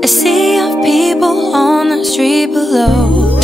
A sea of people on the street below.